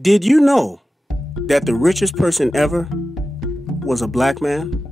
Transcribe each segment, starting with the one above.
Did you know that the richest person ever was a black man?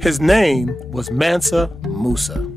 His name was Mansa Musa.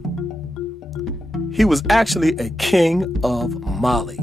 He was actually a king of Mali.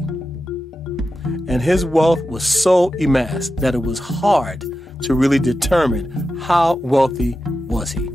And his wealth was so immense that it was hard to really determine how wealthy was he.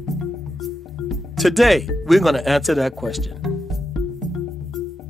Today, we're going to answer that question.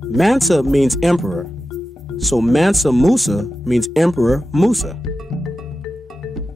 Mansa means emperor, so Mansa Musa means Emperor Musa.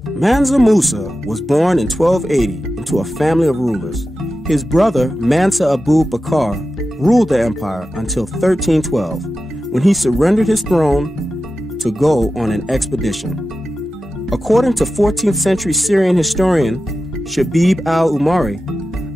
Mansa Musa was born in 1280 into a family of rulers. His brother Mansa Abu Bakr ruled the empire until 1312 when he surrendered his throne to go on an expedition. According to 14th century Syrian historian Shihab al Umari,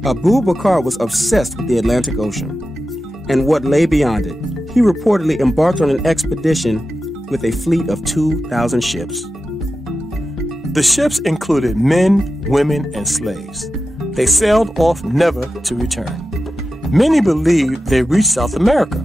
Abu Bakr was obsessed with the Atlantic Ocean and what lay beyond it. He reportedly embarked on an expedition with a fleet of 2,000 ships. The ships included men, women, and slaves. They sailed off never to return. Many believe they reached South America.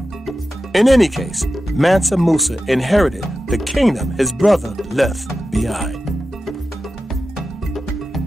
In any case, Mansa Musa inherited the kingdom his brother left behind.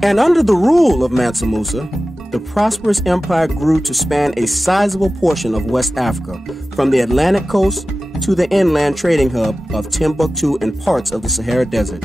And under the rule of Mansa Musa, the prosperous empire grew to span a sizable portion of West Africa, from the Atlantic coast to the inland trading hub of Timbuktu and parts of the Sahara Desert.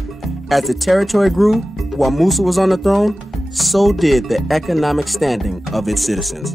As the territory grew, while Musa was on the throne, so did the economic standing of its citizens.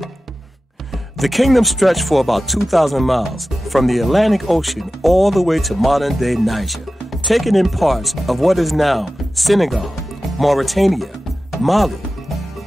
The kingdom stretched for about 2,000 miles from the Atlantic Ocean all the way to modern day Niger, taking in parts of what is now Senegal, Mauritania, Mali,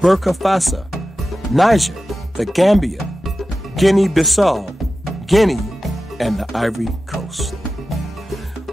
Burkina Faso, Niger, the Gambia, Guinea-Bissau, Guinea, and the Ivory Coast.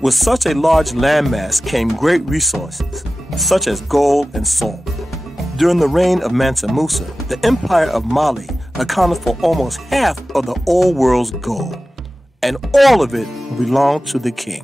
With such a large landmass came great resources, such as gold and salt. During the reign of Mansa Musa, the Empire of Mali accounted for almost half of the old world's gold, and all of it belonged to the king.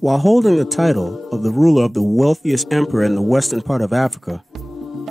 While holding the title of the ruler of the wealthiest emperor in the western part of Africa,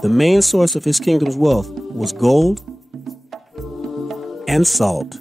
the main source of his kingdom's wealth was gold and salt.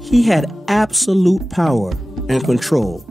He had absolute power and control,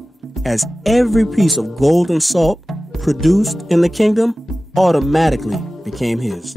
as every piece of gold and salt produced in the kingdom automatically became his.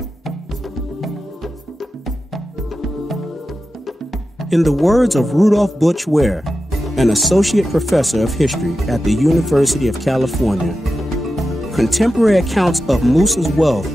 In the words of Rudolph Butch Ware, an associate professor of history at the University of California, contemporary accounts of Musa's wealth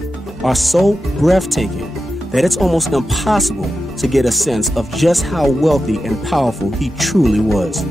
are so breathtaking that it's almost impossible to get a sense of just how wealthy and powerful he truly was.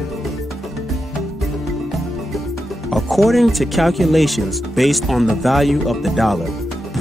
According to calculations based on the value of the dollar,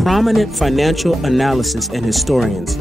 prominent financial analysis and historians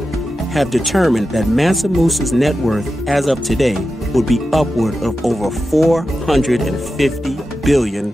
have determined that Mansa Musa's net worth as of today would be upward of over $450 billion.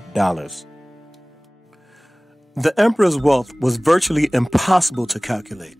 The emperor's wealth was virtually impossible to calculate.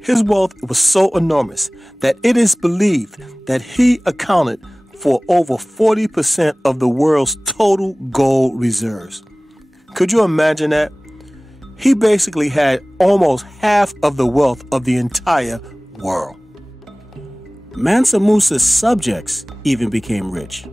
His wealth was so enormous that it is believed that he accounted for over 40% of the world's total gold reserves. Could you imagine that? He basically had almost half of the wealth of the entire world. Mansa Musa's subjects even became rich,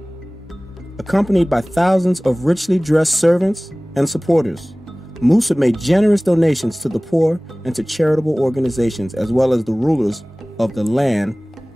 accompanied by thousands of richly dressed servants and supporters. Musa made generous donations to the poor and to charitable organizations, as well as the rulers of the land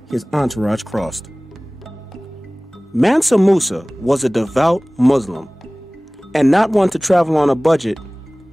his entourage crossed. Mansa Musa was a devout Muslim, and not one to travel on a budget,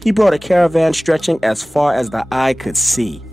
he brought a caravan stretching as far as the eye could see.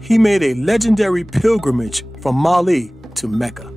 He made a legendary pilgrimage from Mali to Mecca.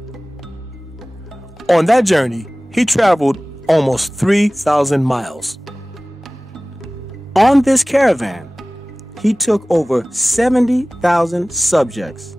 On that journey, he traveled almost 3,000 miles. On this caravan, he took over 70,000 subjects,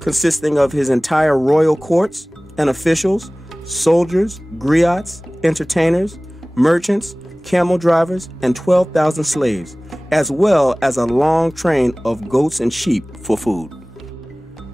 consisting of his entire royal courts and officials, soldiers, griots, entertainers, merchants, camel drivers, and 12,000 slaves, as well as a long train of goats and sheep for food.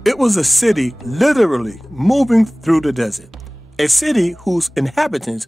It was a city literally moving through the desert a city whose inhabitants,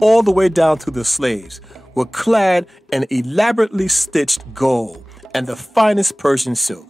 all the way down to the slaves, were clad in elaborately stitched gold and the finest Persian silk.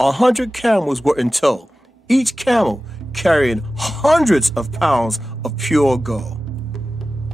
a hundred camels were in tow, each camel carrying hundreds of pounds of pure gold.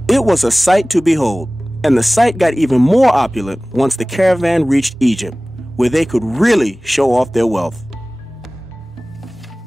It was a sight to behold, and the sight got even more opulent once the caravan reached Egypt, where they could really show off their wealth.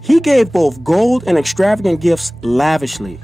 He gave both gold and extravagant gifts lavishly.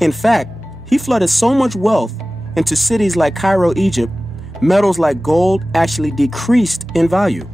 In fact, he flooded so much wealth into cities like Cairo, Egypt, metals like gold actually decreased in value.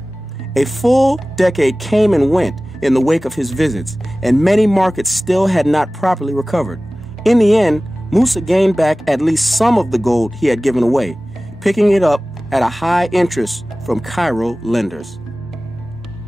A full decade came and went in the wake of his visits, and many markets still had not properly recovered. In the end, Musa gained back at least some of the gold he had given away, picking it up at a high interest from Cairo lenders.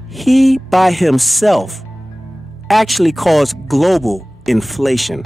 He by himself actually caused global inflation.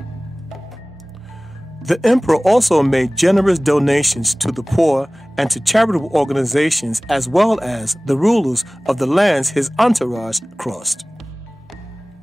The emperor also made generous donations to the poor and to charitable organizations as well as the rulers of the lands his entourage crossed.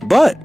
But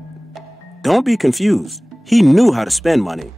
don't be confused. He knew how to spend money.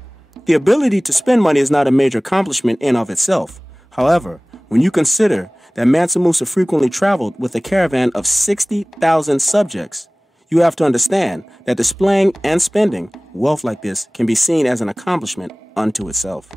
The ability to spend money is not a major accomplishment in of itself. However, when you consider that Mansa Musa frequently traveled with a caravan of 60,000 subjects, you have to understand that displaying and spending wealth like this can be seen as an accomplishment unto itself.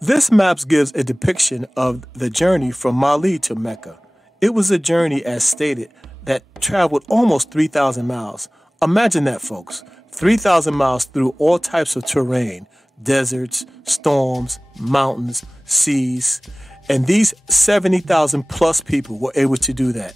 This map gives a depiction of the journey from Mali to Mecca. It was a journey, as stated, that traveled almost 3,000 miles. Imagine that, folks 3,000 miles through all types of terrain deserts, storms, mountains, seas. And these 70,000 plus people were able to do that.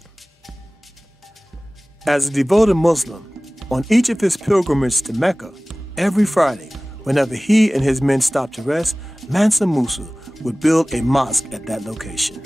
As a devoted Muslim, on each of his pilgrimages to Mecca, every Friday, whenever he and his men stopped to rest, Mansa Musa would build a mosque at that location.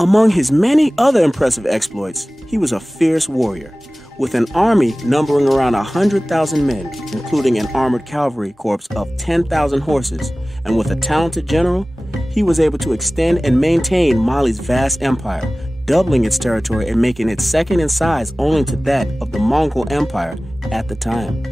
Among his many other impressive exploits, he was a fierce warrior. With an army numbering around 100,000 men, including an armored cavalry corps of 10,000 horses, and with a talented general, he was able to extend and maintain Mali's vast empire, doubling its territory and making it second in size only to that of the Mongol Empire at the time.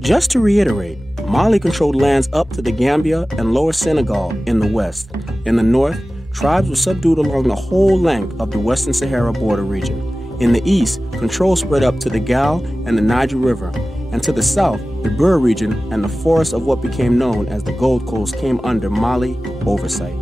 Just to reiterate, Mali controlled lands up to the Gambia and Lower Senegal in the west. In the north, tribes were subdued along the whole length of the Western Sahara border region. In the east, control spread up to the Gao and the Niger River, and to the south, the Bur region and the forests of what became known as the Gold Coast came under Mali oversight.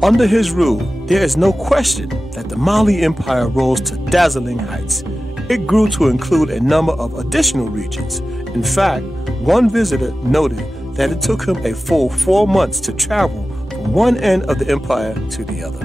Under his rule, there is no question that the Mali Empire rose to dazzling heights. It grew to include a number of additional regions. In fact, one visitor noted that it took him a full four months to travel from one end of the empire to the other.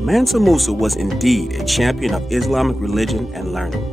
Mansa Musa was indeed a champion of Islamic religion and learning.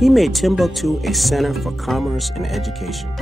He made Timbuktu a center for commerce and education.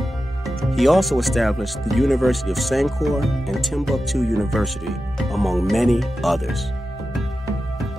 He also established the University of Sankore and Timbuktu University, among many others.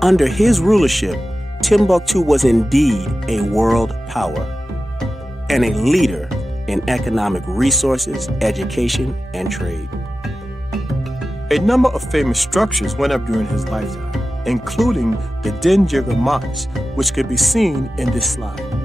Under his rulership, Timbuktu was indeed a world power and a leader in economic resources, education, and trade. A number of famous structures went up during his lifetime, including the Djingar Mosque, which could be seen in this slide.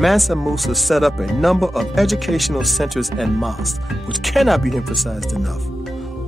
Mansa Musa set up a number of educational centers and mosques, which cannot be emphasized enough.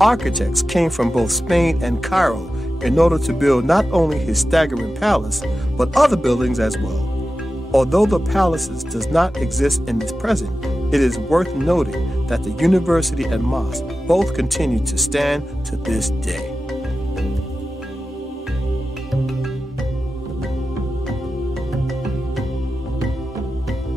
Architects came from both Spain and Cairo in order to build not only his staggering palace, but other buildings as well. Although the palaces does not exist in its present, it is worth noting that the university and mosque both continue to stand to this day.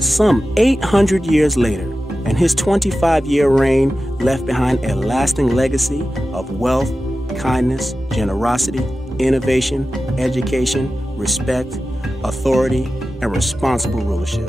Some 800 years later, and his 25 year reign left behind a lasting legacy of wealth, kindness, generosity, innovation, education, respect, authority, and responsible rulership.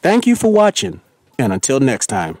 Thank you for watching, and until next time.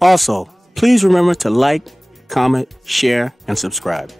Also, please remember to like, comment, share, and subscribe.